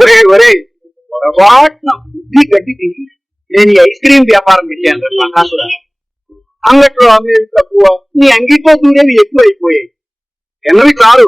ఒరే ఒరే పొరపాటున బుద్ధి గడ్డికి నేను ఈ ఐస్ క్రీమ్ వ్యాపారం పెట్టాను. అంగట్లో అమ్మేది తక్కువ నీ అంగిట్లో దూరేవి ఎక్కువ అయిపోయాయి ఎన్నవి చాలు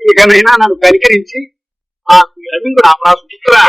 ఇకనైనా నన్ను కనికరించి ఆ రవింద్రుడు ఆ ప్రాసురా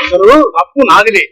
అసలు అప్పు నాదిలే.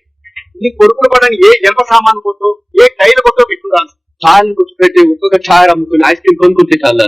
నీ కొడుకులు పడని ఏ జన్మ సామాన్ కొట్టు ఏ టైల్ కొట్టో పెట్టుదాను ఛాయలు కూర్చోబెట్టి ఒక్కొక్క ఛాయ అమ్ముకుని ఐస్ క్రీమ్ కొనుక్కుంటే చాలా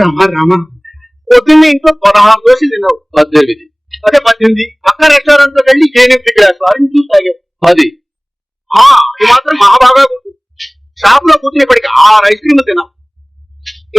రామ రామ. పొద్దున్నే ఇంట్లో పదహారు దోశలు తిన్నావు. పద్దెనిమిది. అదే పద్దెనిమిది. పక్క రెస్టారెంట్లో వెళ్ళి ఎనిమిది గ్లాసులు అవి చూసి తాగావు పది. ఆ, అది మాత్రం మహాబాగా గుర్తు. షాప్లో కూర్చుని ఇప్పటికి ఆరు ఐస్ క్రీమ్ తిన్నాం.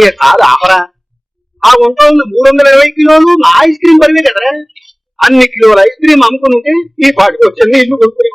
ఏ కాదు ఆపరా. ఆ వంట ఉంది మూడు వందల ఇరవై కిలోలు నా ఐస్ క్రీమ్ పరివే కదరా. అన్ని కిలోల ఐస్ క్రీమ్ అమ్ముకుని ఉంటే ఈ పాటికి వచ్చింది ఇల్లు కొనుక్కుని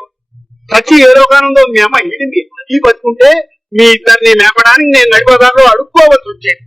వచ్చి ఏ రోగానందో మీ అమ్మ ఈడింది ఈ బతుకుంటే మీ ఇద్దరిని మేపడానికి నేను నడిపదాలో అడుక్కోవలసి వచ్చేది.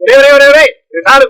రే రే రే రే చాలు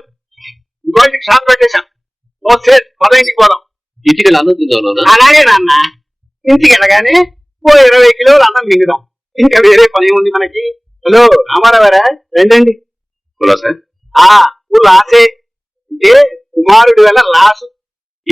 ఇంకోటికి షాప్ పెట్టేశాం. ఓ సేట్ పదైంటికి పోదాం. ఇంటికి వెళ్ళి అన్నం తిందాం నాన్న. అలాగే నాన్న. ఇంటికి వెళ్ళగానే ఓ ఇరవై కిలోలు అన్నం మింగుదాం ఇంకా వేరే పని ఉంది మనకి? హలో రామారావారా రండి సార్? ఆ ఊరు లాసే. అంటే కుమారుడి వల్ల లాసు.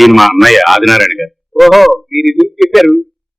ఈయన మా అన్నయ్య ఆదినారాయణ గారు. ఓహో మీరు ఇది చెప్పారు?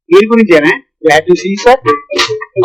దీని గురించేనా? సార్.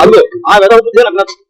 అదిగో ఆ వెదవ బుద్ధి నాకు నచ్చదు.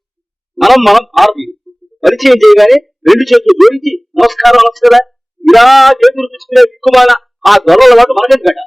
మనం మనం భారతీయులు పరిచయం చేయగానే రెండు చేతులు జోడించి నమస్కారం అనొచ్చు కదా ఇలా చేతులు తీసుకునే దిక్కుమాల ఆ దొరల వాటి మనకేం కదా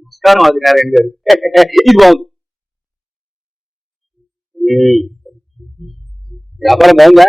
నమస్కారం ఆదినారాయణ గారు. ఇది బాగుంది. వ్యాపారం బాగుందా?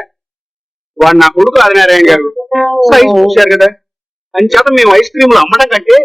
వాడు నా కొడుకు ఆదినారాయణ గారు. సైజ్ చూశారు కదా. అంచేత మేము ఐస్ క్రీమ్లు అమ్మడం కంటే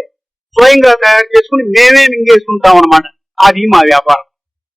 స్వయంగా తయారు చేసుకుని మేమే మింగేసుకుంటాం అనమాట అది మా వ్యాపారం.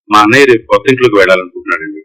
మా అన్నయ్య రేపు కొత్త ఇంట్లోకి వెళ్ళాలనుకుంటున్నాడండి.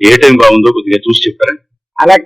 ఏ టైం బాగుందో కొద్దిగా చూసి చెప్పారండి. అలా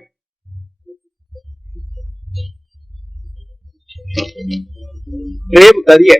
రేపు తదియ.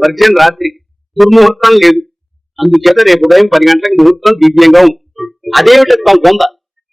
వర్జన్ రాత్రి. దుర్ముహూర్తం లేదు. అందుచేత రేపు ఉదయం పది గంటలకు ముహూర్తం దివ్యంగా ఉంది అదేమిటి తమ బొంద?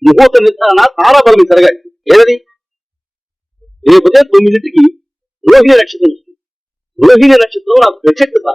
ముహూర్త నిర్ధారణ చాలా బలం జరగాలి ఏదది? రేపు ఉదయం తొమ్మిదింటికి రోహిణి నక్షత్రం వస్తుంది. రోహిణి నక్షత్రం నాకు ప్రత్యక్షత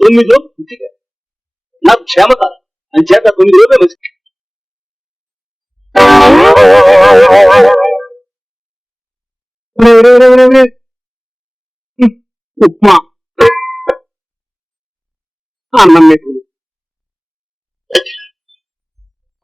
రోజు పుట్టిక. నాకు క్షేమత అని చేత తొమ్మిది రోజులు మంచి ఉప్మా. అన్నం మెతుకులు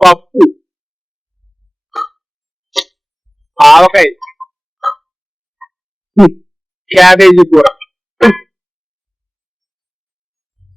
పప్పు. ఆవకాయ. క్యాబేజీ కూర.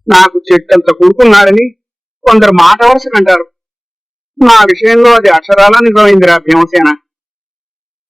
నాకు చెట్టంత కొడుకున్నాడని కొందరు మాట వరుసకు నా విషయంలో అది అక్షరాలా నిజమైందిరా భీమసేన.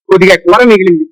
కొద్దిగా కూర మిగిలింది.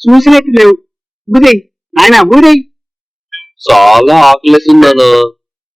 చూసినట్టు లేవు. ఊదేయ్ నాయన ఊదేయ్ చాలా ఆకలిస్తున్నాను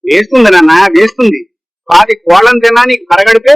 వేస్తుంది నాన్న వేస్తుంది. పాతి కోళ్ళని తిన్నా నీకు పరగడితే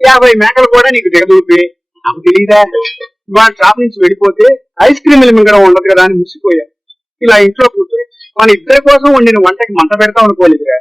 యాభై మేకలు కూడా నీకు దిగదూపే. నాకు తెలియదా ఇవాళ షాప్ నుంచి వెళ్ళిపోతే ఐస్ క్రీములు మింగడం ఉండదు కదా అని ముసిపోయా ఇలా ఇంట్లో కూర్చొని మన ఇద్దరి కోసం వండిన వంటకి మంట పెడతాం అనుకోలేదురా.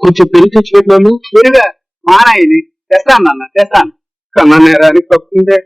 కొంచెం పెరుగు తెచ్చిపెట్టినాను పెరుగా? మా నాయని. తెస్తాను నాన్న తెస్తాను. కన్నా నేరానికి తప్పుంటే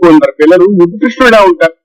కొందరు పిల్లలు ముద్దు కృష్ణుడా ఉంటారు.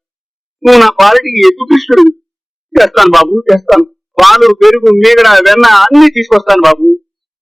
నువ్వు నా పాలిటికి ఎద్దు కృష్ణుడు. తెస్తాను బాబు తెస్తాను. పాలు పెరుగు మీగడ వెన్న అన్ని తీసుకొస్తాను బాబు.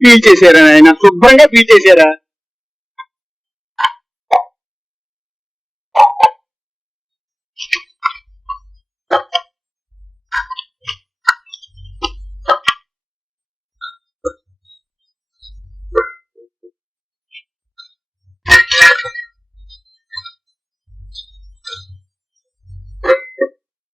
పీల్చేశారా ఆయన శుభ్రంగా పీల్చేశారా?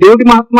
దేవుడి మహాత్మ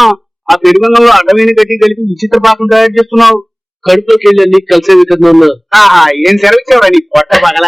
ఆ పెరుగన్నంలో అడ్డమైన గడ్డి కలిపి విచిత్ర పాకం తయారు చేస్తున్నావు? కడుపులోకి వెళ్ళండి కలిసే కలిసేవి ఆహా ఏం సెలవిచ్చావురా నీ పొట్ట పగల?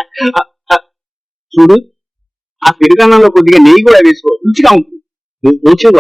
చూడు ఆ పెరుగన్నంలో కొద్దిగా నెయ్యి కూడా వేసుకో రుచిగా ఉంటుంది నువ్వు పోచే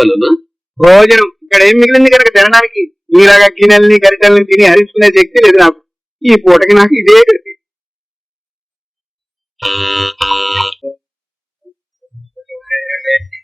భోజనం ఇక్కడ ఏం మిగిలింది కనుక తినడానికి? నీలాగా గిన్నెల్ని గరిటెల్ని తిని హరించుకునే శక్తి లేదు నాకు. ఈ పూటకి నాకు ఇదే గతి.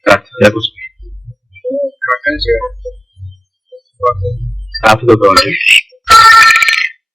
Gracias.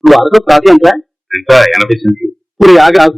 నువ్వు అరగ ప్రాతి అంటా ఎంత? ఎనభై సెంట్లు. ఇప్పుడు ఆగి ఆగు.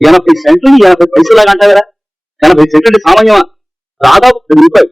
ఎనభై సెంట్లు ఎనభై పైసలాగా అంటారా ఎనభై సెంట్లు అంటే సామాన్యమా? దాదాపు పది రూపాయలు.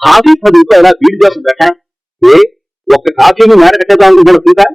కాఫీ పది రూపాయల వీడి కోసం పెట్టా ఏ? ఒక్క కాఫీని మేడ కట్టేద్దాం కూడా తింటా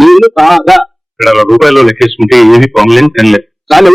నేను బాగా ఇక్కడ అరవై రూపాయలు లెక్కేసుకుంటే ఏది పొంగలేని తినలేదు చాలు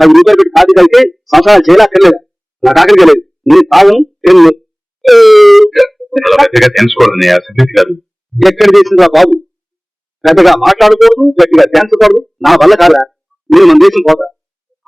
పది రూపాయలు పెట్టి కాఫీ తాగితే సంవత్సరాలు చేయలేక్కర్లేదా నాకు ఆకలిగా లేదు. నేను తాగను తిన్ను ఎక్కడ చేసిందా బాబు పెద్దగా మాట్లాడకూడదు గట్టిగా ధ్యానించకూడదు నా వల్ల కాదా నేను మన దేశం పోతా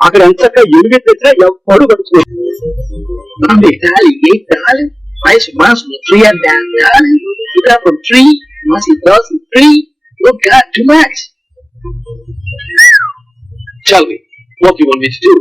అక్కడ ఎంచక్క ఎలుగు తెచ్చినా ఎవ్వడు పట్టుకోడు Dale, gay, dale. Mais mais no tree and down, dale. You got from tree, must it does the tree. Oh God, too much. Tell me, what do you want me to do?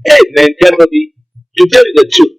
Hey man, to tell you the truth,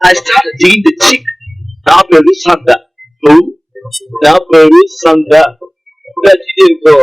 I started digging the chick. నా పేరు సంద నువ్వు నా పేరు సంద That Indian girl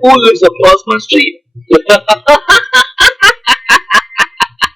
who lives across my street.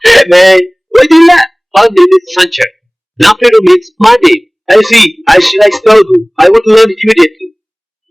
hey man, why do you laugh? Her name is Sanchar. నా పేరు means my name. I see, I should like Telugu. I want to learn it immediately.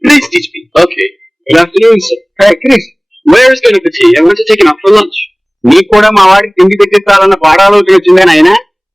Please teach me. Okay. Good afternoon, sir. Hey, Chris. Where is Ganapati? I want to take him out for lunch. నీకు కూడా మా వాడికి తిండి తెచ్చిస్తారన్న పాడాలోచన వచ్చిందే నాయన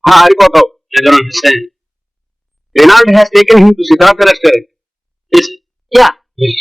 Ha, Arikoto, General Hussain. Reynald has taken him to Siddhartha restaurant. Yes. Yeah. Yes.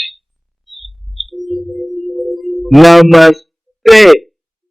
Namaste.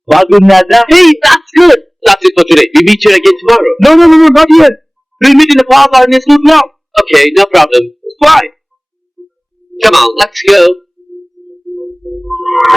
Vagunada. Hey, that's good. That's it for today. We meet here again tomorrow. No, no, no, no, not here. We'll meet in the park on this group now. Okay, no problem. Bye. Come on, let's go.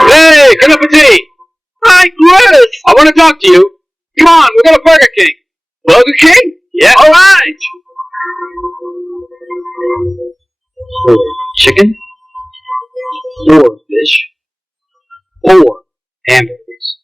Hey, good appetit! Hi, Chris! I want to talk to you. Come on, we got a Burger King. Burger King? Yeah. All right. Four chicken, four fish, four hamburgers,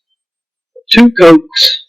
two cokes,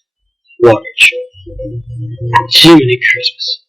large. Jiminy Christmas.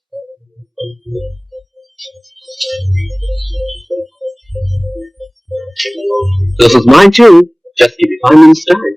This is mine too. Just give me five minutes time.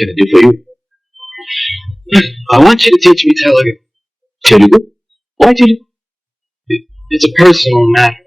Can I do for you? Hmm. I want you to teach me Telugu. Telugu? Why Telugu? It's a personal matter.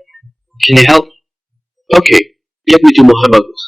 Can you help? Okay, get me two more hamburgers.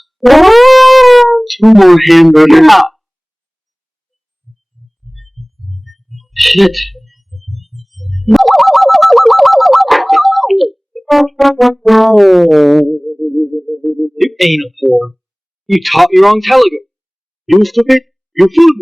Two more hamburgers? Shit. You ain't a whore. You taught me wrong Telugu. You stupid! You fool!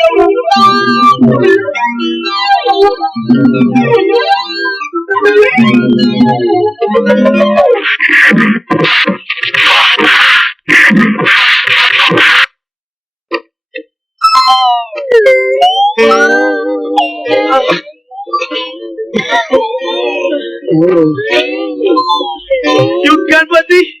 You can't, buddy!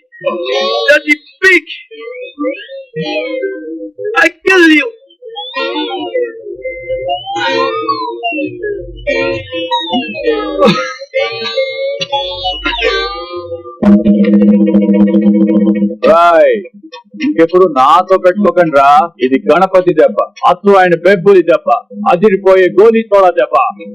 ఇంకెప్పుడు నాతో పెట్టుకోకండి రా ఇది గణపతి దెబ్బ అసలు ఆయన బెబ్బులి దెబ్బ అదిరిపోయే గోలీ తోడ దెబ్బ.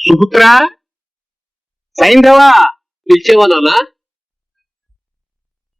సుపుత్ర సైంధవ పిలిచేవా నాన్న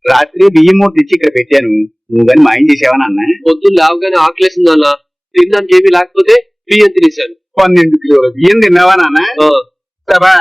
రాత్రి బియ్యం మూట తెచ్చి ఇక్కడ పెట్టాను. నువ్వు కానీ మాయం చేసావా నాన్న? పొద్దున్న లేవగానే ఆకలేసింది నాన్న. తినడానికి ఏమీ లేకపోతే బియ్యం తినేశాను. పన్నెండు కిలోల. బియ్యం తిన్నావా నాన్న? ఆ.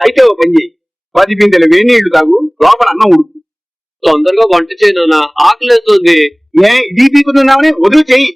అయితే ఓ పని చేయి పది బిందెలు వేడి నీళ్ళు తాగు. లోపల అన్నం ఉడుకు. తొందరగా వంట చేయి నాన్న. ఆకలేస్తుంది ఏ ఇది పీకుతున్నావని వదులు చెయ్యి.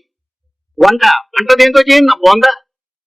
వంట. వంట దేంతో చేయి? నా బొంద.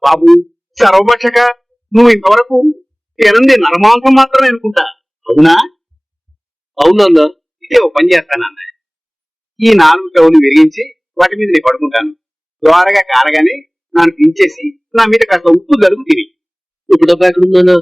బాబు సర్వభక్షక నువ్వు ఇంతవరకు తినంది నరమాంసం మాత్రమే అనుకుంటా. అవునా? అవునన్న అయితే ఓ పని చేస్తానన్న ఈ నాలుగు స్టవ్లు విరిగించి వాటి మీద నేను పడుకుంటాను. ద్వారగా కారగానే నన్ను దించేసి నా మీద కాస్త ఉప్పు జరుగు తిని. ఇప్పుడు డబ్బా ఎక్కడుందన్నా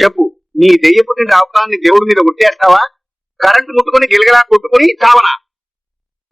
చెప్పు నీ దెయ్య పుట్టిన అవకాశాన్ని దేవుడి మీద కొట్టేస్తావా? కరెంటు ముట్టుకుని గిలగలా కొట్టుకుని చావనా?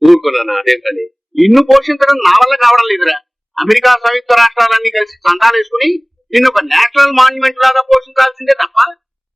ఊరుకున్నానా అదే పని. నిన్ను పోషించడం నా వల్ల కావడం లేదురా. అమెరికా సంయుక్త రాష్ట్రాలన్నీ కలిసి చందాలు వేసుకుని నిన్ను ఒక నేషనల్ మాన్యుమెంట్ లాగా పోషించాల్సిందే తప్ప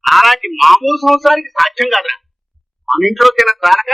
అలాంటి మామూలు సంవత్సరానికి సాధ్యం కాదురా. మన ఇంట్లో తిన తారక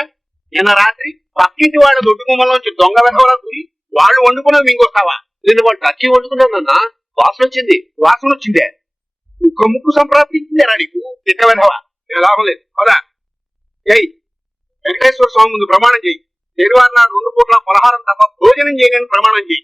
నిన్న రాత్రి? పక్కింటి వాళ్ళ దొడ్డు గుమ్మలోంచి దొంగ వెధవలా కూరి వాళ్ళు వండుకున్నవి మింగొస్తావా? నిన్న వాళ్ళు టర్కీ వండుకున్నానన్నా వాసన వచ్చింది. వాసన వచ్చిందే. ముక్క ముక్కు సంప్రాప్తించిందేరా నీకు? తిట్టవెనవా లాభం లేదు. అవునా జై వెంకటేశ్వర స్వామి ముందు ప్రమాణం చేయి. శనివారం రెండు పూట్ల పలహారం తప్ప భోజనం చేయని ప్రమాణం చేయి.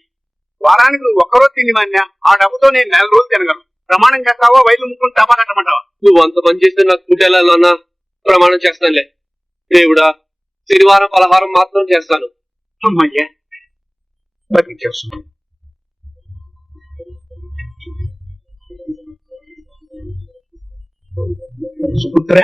వారానికి నువ్వు ఒక్కరోజు తిండి మాన్యా ఆ డబ్బుతో నేను నెల రోజులు తినగలను. ప్రమాణం చేస్తావా? ముక్కుని టపా కట్టమంటావా నువ్వు అంత పని చేస్తే నాకు పుట్టేలా ప్రమాణం చేస్తానులే. దేవుడా శనివారం పలహారం మాత్రం చేస్తాను. అమ్మయ్యా సుపుత్ర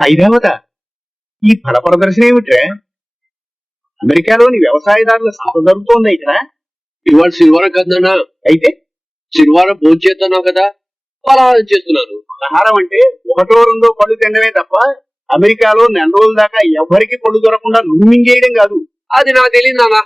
ఐరావత ఈ ఫల ప్రదర్శన ఏమిట్రా? అమెరికాలోని వ్యవసాయదారుల సభ జరుగుతోంది ఇక్కడ ఇవాళ శనివారం కదన్నా అయితే? శనివారం భోజనం చేస్తున్నావు కదా? పలహారం చేస్తున్నాను. ఆహారం అంటే ఒకటో రెండో పళ్ళు తినడమే తప్ప అమెరికాలో నెల రోజుల దాకా ఎవరికి పళ్ళు దొరకకుండా నువ్వు మింగేయడం కాదు. అది నాకు తెలియదు నాన్న.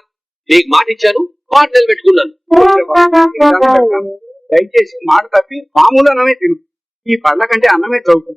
నీకు మాట ఇచ్చాను మాట నిలబెట్టుకున్నాను. దయచేసి మాట తప్పి మామూలు అన్నమే తిను. ఈ పళ్ళ కంటే అన్నమే చౌకు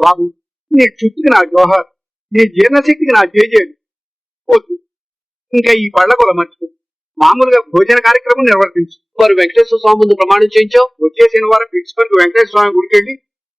బాబు నీ చుట్టుకి నా జోహార్ నీ జీర్ణశక్తికి నా జేజేడు వద్దు ఇంకా ఈ పళ్ళ కూడా మర్చిపో. మామూలుగా భోజన కార్యక్రమం నిర్వర్తించు. మరి వెంకటేశ్వర స్వామి ముందు ప్రమాణం చేయించావు? వచ్చే శనివారం పిలుచుకొని వెంకటేశ్వర స్వామి గుడికి వెళ్ళి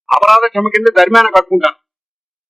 అపరాధ క్షమ కింద ధర్మాన కట్టుకుంటాను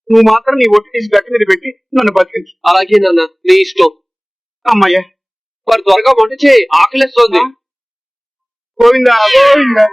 నువ్వు మాత్రం నీ ఒట్టి తీసి గట్టి మీద పెట్టి నన్ను బతికించు. అలాగే నాన్న నీ ఇష్టం. అమ్మయ్య. మరి త్వరగా వంట చేయి ఆకలిస్తోంది. గోవిందా గోవిందా.